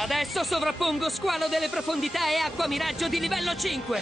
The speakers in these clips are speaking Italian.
Adesso sovrappongo squalo delle profondità e acqua miraggio di livello 5.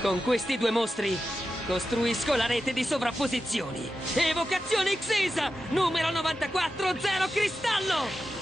Con questi due mostri costruisco la rete di sovrapposizioni. Evocazione Xesa, numero 94, zero cristallo!